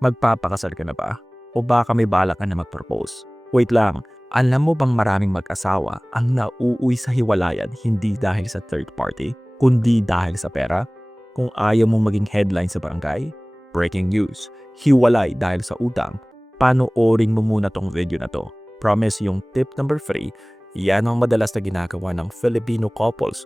Magpapakasal ka na ba? O baka may balak ka na mag-propose? Wait lang, alam mo bang maraming mag-asawa ang nauuwi sa hiwalayan hindi dahil sa third party, kundi dahil sa pera? Kung ayaw mong maging headline sa barangay, breaking news, hiwalay dahil sa utang, panoorin mo muna tong video na to. Promise yung tip number 3, yan ang madalas na ginagawa ng Filipino couples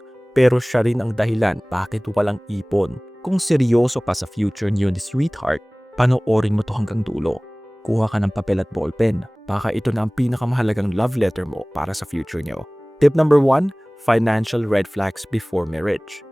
pero siya rin ang dahilan bakit walang ipon. Kung seryoso ka sa future niyo ni sweetheart, panoorin mo to hanggang dulo. Kuha ka ng papel at ballpen. Baka ito na ang pinakamahalagang love letter mo para sa future niyo. Tip number 1, financial red flags before marriage.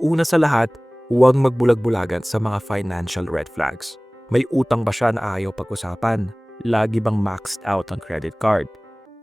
Una sa lahat, huwag magbulag-bulagan sa mga financial red flags. May utang ba siya na ayaw pag-usapan? Lagi bang maxed out ang credit card?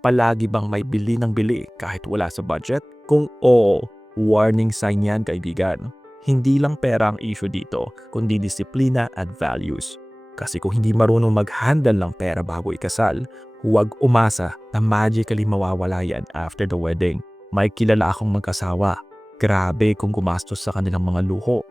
Palagi bang may bili ng bili kahit wala sa budget? Kung oo, warning sign yan kaibigan. Hindi lang pera ang issue dito, kundi disiplina at values. Kasi kung hindi marunong mag-handle ng pera bago ikasal, huwag umasa na magically mawawala yan after the wedding. May kilala akong magkasawa. Grabe kung gumastos sa kanilang mga luho.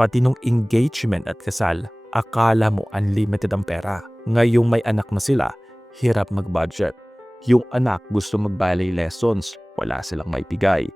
Pati nung engagement at kasal, akala mo unlimited ang pera. Ngayong may anak na sila, hirap mag-budget. Yung anak gusto mag-ballet lessons, wala silang may bigay.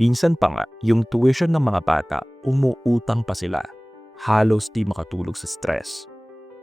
Minsan pa nga, yung tuition ng mga bata, umuutang pa sila. Halos di makatulog sa stress.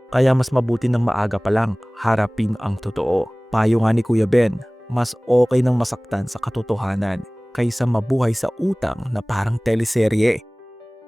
Kaya mas mabuti ng maaga pa lang, harapin ang totoo. Payo nga ni Kuya Ben, mas okay nang masaktan sa katotohanan kaysa mabuhay sa utang na parang teleserye.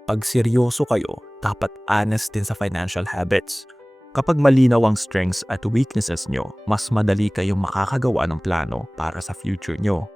Pag seryoso kayo, dapat honest din sa financial habits. Kapag malinaw ang strengths at weaknesses nyo, mas madali kayong makakagawa ng plano para sa future nyo.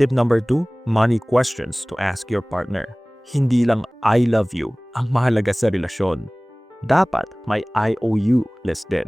Tip number 2, money questions to ask your partner. Hindi lang I love you ang mahalaga sa relasyon. Dapat may IOU list din.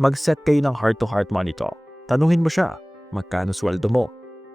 Mag-set kayo ng heart-to-heart money talk. Tanungin mo siya, magkano sweldo mo?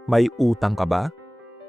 May utang ka ba?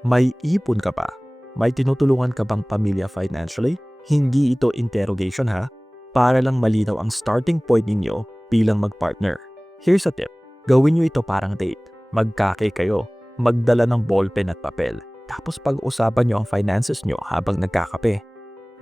May ipon ka ba? May tinutulungan ka bang pamilya financially? Hindi ito interrogation ha, para lang malinaw ang starting point ninyo bilang magpartner. Here's a tip. Gawin nyo ito parang date. Magkake kayo. Magdala ng ballpen at papel. Tapos pag-usapan nyo ang finances nyo habang nagkakape.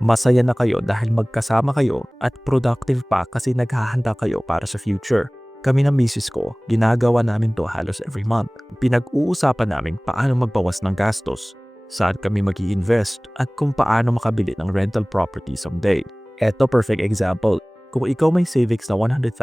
Masaya na kayo dahil magkasama kayo at productive pa kasi naghahanda kayo para sa future. Kami ng misis ko, ginagawa namin to halos every month. Pinag-uusapan namin paano magbawas ng gastos, saan kami mag invest at kung paano makabili ng rental property someday. Eto perfect example. Kung ikaw may savings na 100,000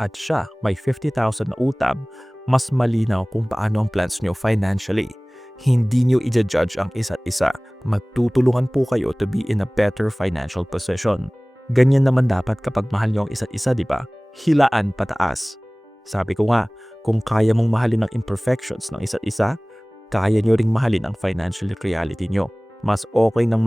at siya may 50,000 na utang, mas malinaw kung paano ang plans nyo financially. Hindi nyo i-judge ang isa't isa. Magtutulungan po kayo to be in a better financial position. Ganyan naman dapat kapag mahal nyo ang isa't isa, di ba? Hilaan pataas. Sabi ko nga, kung kaya mong mahalin ang imperfections ng isa't isa, kaya nyo ring mahalin ang financial reality nyo. Mas okay nang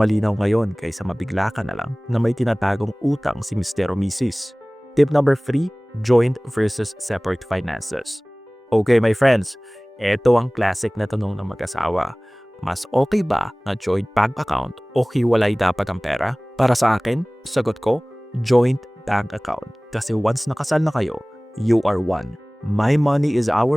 malinaw ngayon kaysa mabigla ka na lang na may tinatagong utang si Mr. o Mrs. Tip number 3, joint versus separate finances. Okay my friends, ito ang classic na tanong ng mag-asawa. Mas okay ba na joint bank account o hiwalay dapat ang pera? Para sa akin, sagot ko, joint bank account. Kasi once nakasal na kayo, you are one. My money is our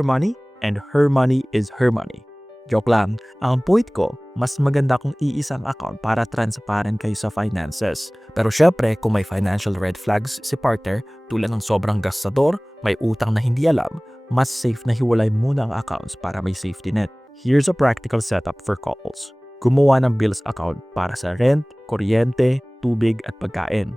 money and her money is her money. Joke lang. Ang point ko, mas maganda kung iisang account para transparent kayo sa finances. Pero syempre, kung may financial red flags si partner, tulad ng sobrang gastador, may utang na hindi alam, mas safe na hiwalay muna ang accounts para may safety net. Here's a practical setup for couples. Gumawa ng bills account para sa rent, kuryente, tubig at pagkain.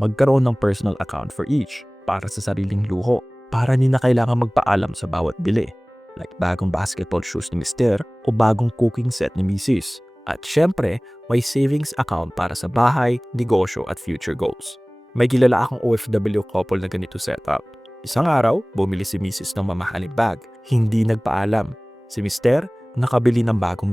Magkaroon ng personal account for each para sa sariling luho para hindi na kailangan magpaalam sa bawat bili like bagong basketball shoes ni Mr. o bagong cooking set ni Mrs. At syempre, may savings account para sa bahay, negosyo at future goals. May kilala akong OFW couple na ganito setup. Isang araw, bumili si Mrs. ng mamahaling bag. Hindi nagpaalam. Si Mr. nakabili ng bagong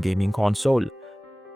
gaming console.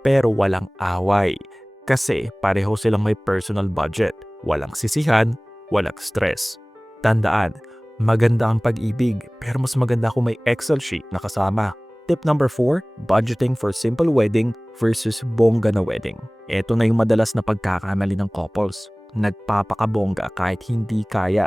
Pero walang away. Kasi pareho silang may personal budget. Walang sisihan, walang stress. Tandaan, Maganda ang pag-ibig pero mas maganda kung may Excel sheet na kasama. Tip number 4, budgeting for simple wedding versus bongga na wedding. Ito na yung madalas na pagkakamali ng couples. Nagpapakabongga kahit hindi kaya.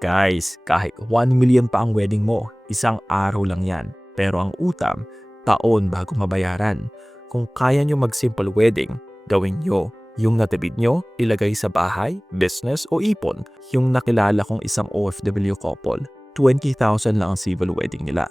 Guys, kahit 1 million pa ang wedding mo, isang araw lang yan. Pero ang utang, taon bago mabayaran. Kung kaya nyo mag-simple wedding, gawin nyo. Yung natipid nyo, ilagay sa bahay, business o ipon. Yung nakilala kong isang OFW couple, 20,000 lang ang civil wedding nila.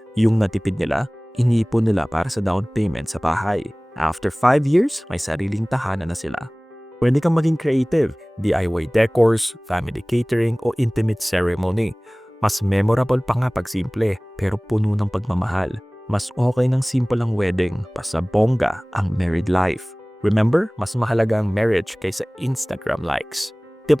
Yung natipid nila, inipon nila para sa down payment sa bahay. After 5 years, may sariling tahanan na sila. Pwede kang maging creative, DIY decors, family catering o intimate ceremony. Mas memorable pa nga pag simple, pero puno ng pagmamahal. Mas okay ng simple ang wedding, basta bongga ang married life. Remember, mas mahalaga ang marriage kaysa Instagram likes. Tip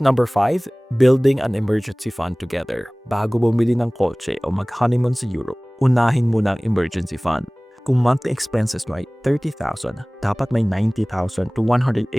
number 5, building an emergency fund together. Bago bumili ng kotse o mag-honeymoon sa Europe, unahin muna ang emergency fund. Kung monthly expenses mo ay 30,000, dapat may 90,000 to 180,000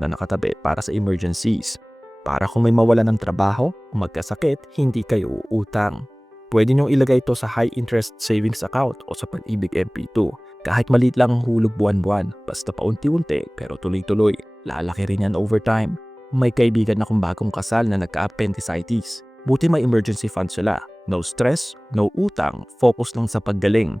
na nakatabi para sa emergencies. Para kung may mawala ng trabaho o magkasakit, hindi kayo uutang. Pwede nyo ilagay ito sa high interest savings account o sa pag-ibig MP2. Kahit maliit lang ang hulog buwan-buwan, basta paunti-unti pero tuloy-tuloy. Lalaki rin yan over time. May kaibigan akong bagong kasal na nagka-appendicitis. Buti may emergency fund sila. No stress, no utang, focus lang sa paggaling.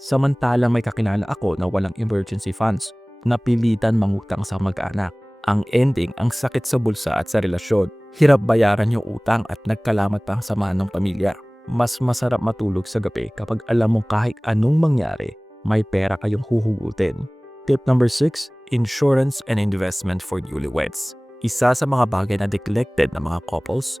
Samantalang may kakilala ako na walang emergency funds. Napilitan mangutang sa mag-anak. Ang ending, ang sakit sa bulsa at sa relasyon. Hirap bayaran yung utang at nagkalamat pa ang samahan ng pamilya. Mas masarap matulog sa gabi kapag alam mo kahit anong mangyari, may pera kayong huhugutin. Tip number 6, insurance and investment for newlyweds. Isa sa mga bagay na neglected ng mga couples,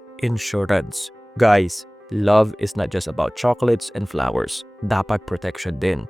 insurance. Guys, love is not just about chocolates and flowers. Dapat protection din.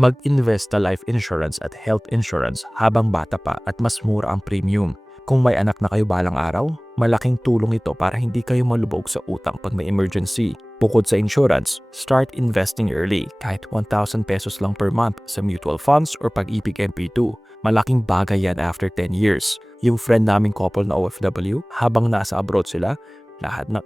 Mag-invest sa life insurance at health insurance habang bata pa at mas mura ang premium. Kung may anak na kayo balang araw, malaking tulong ito para hindi kayo malubog sa utang pag may emergency. Bukod sa insurance, start investing early kahit 1,000 pesos lang per month sa mutual funds or pag-ibig MP2. Malaking bagay yan after 10 years. Yung friend naming couple na OFW, habang nasa abroad sila, lahat ng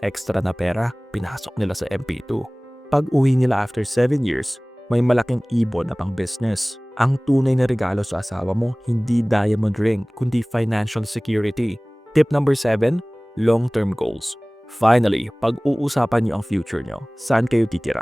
extra na pera, pinasok nila sa MP2. Pag uwi nila after 7 years, may malaking ibon na pang business. Ang tunay na regalo sa asawa mo, hindi diamond ring, kundi financial security. Tip number 7, long-term goals. Finally, pag-uusapan niyo ang future niyo, saan kayo titira?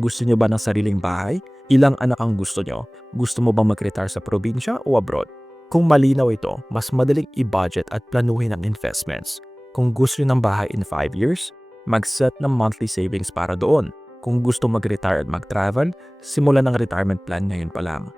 Gusto niyo ba ng sariling bahay? Ilang anak ang gusto niyo? Gusto mo bang mag-retire sa probinsya o abroad? Kung malinaw ito, mas madaling i-budget at planuhin ang investments. Kung gusto niyo ng bahay in 5 years, mag-set ng monthly savings para doon. Kung gusto mag-retire at mag-travel, simulan ng retirement plan ngayon pa lang.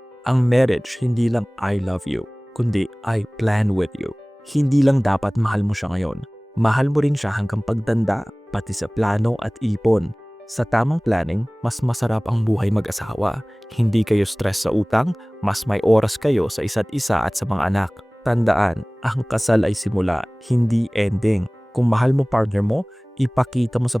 Ang marriage, hindi lang I love you, kundi I plan with you. Hindi lang dapat mahal mo siya ngayon. Mahal mo rin siya hanggang pagtanda, pati sa plano at ipon. Sa tamang planning, mas masarap ang buhay mag-asawa. Hindi kayo stress sa utang, mas may oras kayo sa isa't isa at sa mga anak. Tandaan, ang kasal ay simula, hindi ending. Kung mahal mo partner mo, ipakita mo sa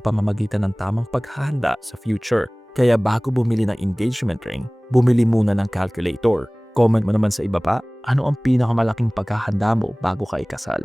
pamamagitan ng tamang paghahanda sa future. Kaya bago bumili ng engagement ring, bumili muna ng calculator. Comment mo naman sa iba pa, ano ang pinakamalaking paghahanda mo bago ka ikasal?